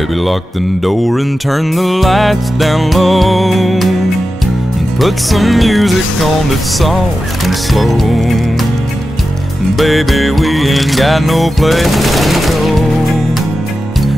Baby, lock the door and turn the lights down low. And put some music on that's soft and slow. Baby, we ain't got no place to go.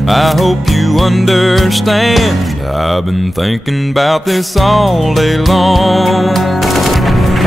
I hope you understand. I've been thinking about this all day long.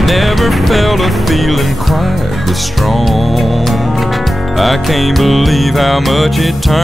Never felt a feeling quite this strong. I can't believe how much it turned.